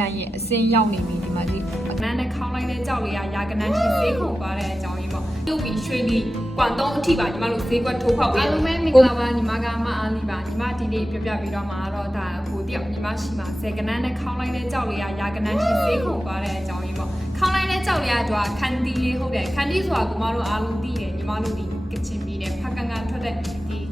တန်ရဲ့အစင်းရောက်နေပြီဒီမှာဒီအကနန်းနဲ့ခေါင်းလိုက်တဲ့ကြောက်လေးကရာကနန်းချင်းဈေးခုန်သွားတဲ့အကြောင်းရင်းပေါ့ပြုတ်ပြီးရွှေလီကွမ်တုံးအထိပါညီမတို့ဈေးကွက်ထိုးဖောက်ပေးအားလုံးပဲမင်္ဂလာပါညီမကမအားလီပါညီမဒီနေ့ပြောပြပြီးတော့မှာတော့ဒါကိုတယောက်ညီမရှိမှာဆယ်ကနန်းနဲ့ခေါင်းလိုက်တဲ့ကြောက်လေးကရာကနန်းချင်းဈေးခုန်သွားတဲ့အကြောင်းရင်းပေါ့ခေါင်းလိုက်တဲ့ကြောက်လေးကတော့ခန်းတီလေးဟုတ်တယ်ခန်းတီဆိုတာကမတို့အားလုံးသိတယ်ညီမတို့ဒီကချင်ပြည်နယ်ဖက်ကန်ကန်ထွက်တဲ့ဒီ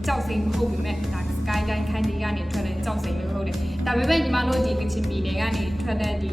ကြောက်စိမ်မဟုတ်ဘူးမဲ့ဒါ sky line ခန်းတီကနေထွက်တဲ့ကြောက်စိမ်လို့ဟုတ်တယ်ဒါပေမဲ့ညီမတို့ဒီကချင်ပြည်နယ်ကနေထွက်တဲ့ဒီ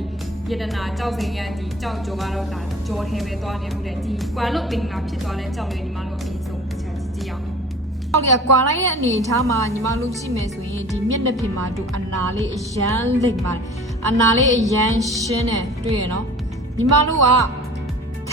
ယတနာကြောက်စိမ်ရဲ့ဒီကြောက်ကြောကတော့ဒါကြောထဲပဲသွားနေဟုတ်တယ်ဒီကွမ်လို့ပင်လာဖြစ်သွားတဲ့ကြောက်လေးညီမတို့အရင်ဆုံးချာကြည့်ကြည့်အောင်ဟုတ်ကဲ့ကွာလိုက်ရဲ့အနေအထားမှာညီမတို့ကြည့်မယ်ဆိုရင်ဒီမျက်နှာပြင်မှာသူအနာလေးအရန်လိမ့်ပါတယ်အနာလေးအရန်ရှင်းတယ်တွေ့ရနော်ညီမတို့ကခ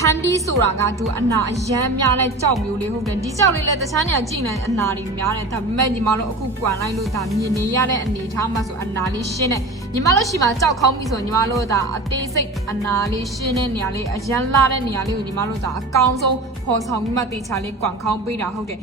န်းတီးဆိုတာကသူအနာအရန်များလဲကြောက်မျိုးလေးဟုတ်တယ်ဒီကြောက်လေးလဲတခြားနေရာကြည့်နေအနာတွေများတယ်ဒါပေမဲ့ညီမတို့အခုကွာလိုက်လို့ဒါမြင်နေရတဲ့အနေအထားမှာဆိုအနာလေးရှင်းတယ်ညီမတို့ရှိမှာကြောက်ခေါင်းပြီဆိုညီမတို့ဒါအသေးစိတ်အနာလေးရှင်းတဲ့နေရာလေးအရန်လာတဲ့နေရာလေးကိုညီမတို့ဒါအကောင်းဆုံးဖော်ဆောင်ပြီးမှတေချာလေးကွန်ခေါင်းပေးတာဟုတ်တယ်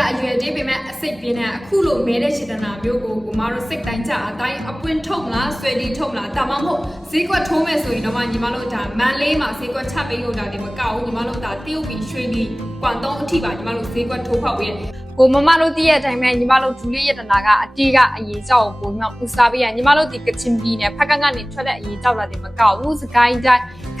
အဲ့လေးကအရွယ်သေးပေမဲ့အစိတ်ပြင်းတဲ့အခုလိုမဲတဲ့ခြေတနာမျိုးကိုကိုမတို့စိတ်တိုင်းကြအတိုင်းအပွင့်ထုတ်မလားဆွဲတီထုတ်မလားဒါမှမဟုတ်ဈေးကွက်ထိုးမယ်ဆိုရင်တော့မှညီမတို့ဒါမန်လေးမှာဈေးကွက်ချပေးလို့ဒါဒီမကောက်ဘူးညီမတို့ဒါတရုတ်ပြည်ရွှေပြည်ကွမ်တုံးအထိပါညီမတို့ဈေးကွက်ထိုးဖောက်ပြီး ကိုမမတို့တည့်ရဲ့အတိုင်းပဲညီမတို့ဒူလေးရတနာကအတီးကအရေးကြောက်ကိုပုံမှန်ဦးစားပေးရညီမတို့ဒီကချင်ပြည်နယ်ဖက်ကန်ကနေထွက်တဲ့အရေးကြောက်လာတယ်မကောက်ဘူးစကိုင်းတိုင်းခ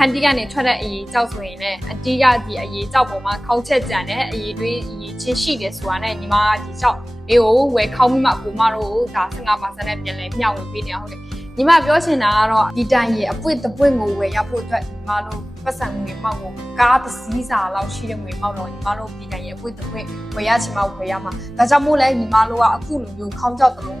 န်တီကနေထွက်တဲ့အရေးကြောက်ဆိုရင်လည်းအတီးကဒီအရေးကြောက်ပေါ်မှာခေါက်ချက်ကြံတဲ့အရေးတွေးအရေးချင်းရှိတယ်ဆိုတာနဲ့ညီမကဒီကြောက်လေးကိုဝယ်ခေါင်းပြီးမှကိုမတို့ဒါ15%နဲ့ပြန်လဲမျှဝေပေးနေအောင်ဟုတ်တယ် ညီမပြောချင်တာကတော့ဒီတိုင်ရေအပွင့်တပွင့်ကိုဝယ်ရဖို့အတွက်ညီမတို့ပတ်စံငွေမောက်ကိုကားတစ်စီးစာလောက်ရှိတဲ့ငွေမောက်တော့ညီမတို့ဒီတိုင်ရေအပွင့်တပွင့်ဝယ်ရချင်မှဝယ်ရမှာဒါကြောင့်မို့လဲညီမတို့ကအခုလိုမျိုးခေါင်းကြောက်တစ်လုံး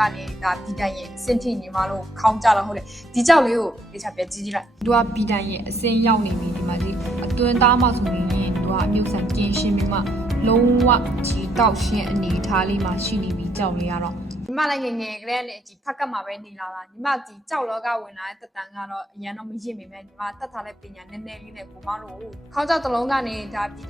ကနေဒါဒီတိုင်ရေအစင်ထိညီမတို့ခေါင်းကြတော့ဟုတ်တယ်ဒီကြောက်လေးကိုဒီချက်ပြကြည့်ကြည့်လိုက်သူကဘီတိုင်ရေအစင်ရောက်နေပြီဒီမှာဒီအတွင်းသားမှဆိုရင်သူကအမြုပ်ဆန်ကျင်းရှင်းပြီးမှလုံးဝခြေတောက်ရှင်းအနေထားလေးမှာရှိနေပြီကြောက်လေးကတော့ ညီမလည်းငယ်ငယ်ကလေးနဲ့ဒီဖက်ကမှာပဲနေလာတာညီမဒီကြောက်လောကဝင်လာတဲ့တက်တန်းကတော့အရင်တော့မရင့်မိမဲ့ညီမတက်ထားတဲ့ပညာနည်းနည်းလေးနဲ့ကိုမလို့ခေါင်းကြောက်တစ်လုံးကနေဒါပြည်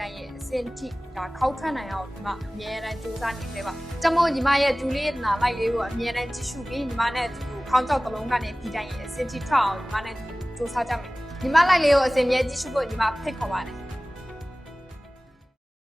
တိုင်ရဲ့အစင်ထိဒါခောက်ထွက်နိုင်အောင်ညီမအများအားစူးစမ်းနေသေးပါကျမို့ညီမရဲ့ဒူလေးနာလိုက်လေးကိုအများအားကြည့်ရှုပြီးညီမနဲ့ဒီခေါင်းကြောက်တစ်လုံးကနေပြည်တိုင်ရဲ့အစင်ထိထွက်အောင်ညီမနဲ့စူးစမ်းကြမယ်ညီမလိုက်လေးကိုအစင်မြဲကြည့်ရှုဖို့ညီမဖိတ်ခေါ်ပါတယ်